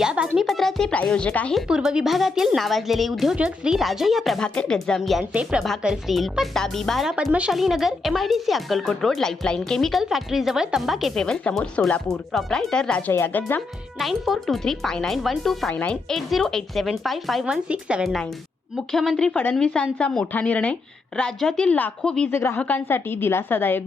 या बातमीपत्राचे प्रायोजक आहेत पूर्व विभागातील नावाजलेले उद्योजक श्री राजय्या प्रभाकर गज्जम यांचे प्रभाकर स्टील पत्ता बी बारा Padmashali Nagar MIDC Akkalkot road lifeline chemical factory जवळ तंबा केफेवर समोर Solapur. Proprietor Rajayya Gajjam nine four two three five nine one two five nine eight zero eight seven five five one six seven nine मुख्यमंत्री फडणवीसांचा मोठा निर्णय राज्यातील लाखो वीज ग्राहकांसाठी दिलासादायक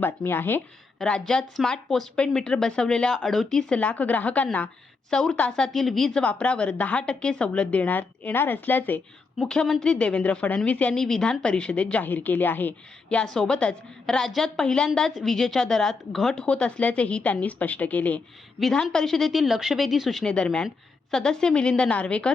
बातमी आहे. राज्यात स्मार्ट पोस्टपेड मीटर बसवलेल्या अडोतीस लाख ग्राहकांना सौर तासातील वीज वापरावर दहा टक्के सवलत देण्यात येणार असल्याचे मुख्यमंत्री देवेंद्र फडणवीस यांनी विधान परिषदेत जाहीर केले आहे. यासोबतच राज्यात पहिल्यांदाच विजेच्या दरात घट होत असल्याचेही त्यांनी स्पष्ट केले. विधान परिषदेतील लक्षवेधी सूचनेदरम्यान सदस्य मिलिंद नार्वेकर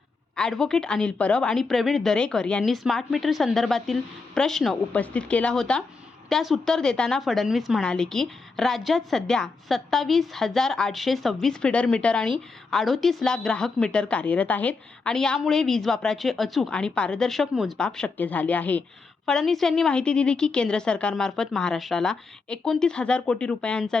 ॲडव्होकेट अनिल परब आणि प्रवीण दरेकर यांनी स्मार्ट मीटर संदर्भातील प्रश्न उपस्थित केला होता. त्यास उत्तर देताना फडणवीस म्हणाले की राज्यात सध्या सत्तावीस हजार आठशे सव्वीस फिडर मीटर आणि अडोतीस लाख ग्राहक मीटर कार्यरत आहेत आणि यामुळे वीज वापराचे अचूक आणि पारदर्शक मोजमाप शक्य झाले आहे. फडणवीस यांनी माहिती दिली की केंद्र सरकारमार्फत महाराष्ट्राला एकोणतीस हजार कोटी रुपयांचा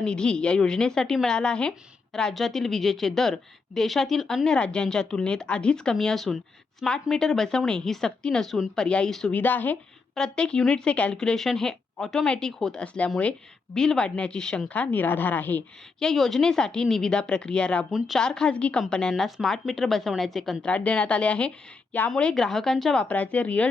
निधी या योजनेसाठी मिळाला आहे. राज्यातील विजेचे दर देशातील अन्य राज्यांच्या तुलनेत आधीच कमी असून स्मार्ट मीटर बसवणे ही सक्ती नसून पर्यायी सुविधा आहे. प्रत्येक युनिटचे कॅल्क्युलेशन हे ऑटोमॅटिक होत असल्यामुळे बिल वाढण्याची शंका निराधार आहे. या योजनेसाठी निविदा प्रक्रिया राबवून चार खाजगी कंपन्यांना स्मार्ट मीटर बसवण्याचे कंत्राट देण्यात आले आहे. यामुळे ग्राहकांच्या वापराचे रिअल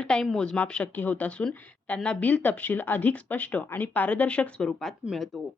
टाईम मोजमाप शक्य होत असून त्यांना बिल तपशील अधिक स्पष्ट आणि पारदर्शक स्वरूपात मिळतो.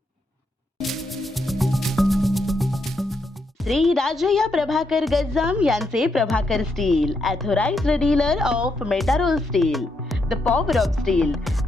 श्री राजया प्रभाकर गज्जम यांचे Prabhakar steel authorized dealer of Metarol steel the power of steel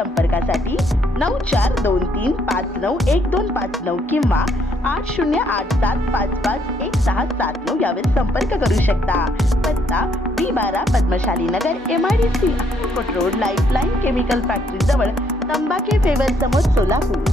संपर्कासाठी नऊ चार दोन तीन पाच नऊ एक दोन पाच नऊ किंवा आठ शून्य आठ सात पाच पाच एक सहा सात नऊ यावर संपर्क करू शकता. पत्ता बी बारा Padmashali Nagar M I D C Akkalkot road lifeline chemical factory जवळ तंबाखे फेवर समोर सोलापूर.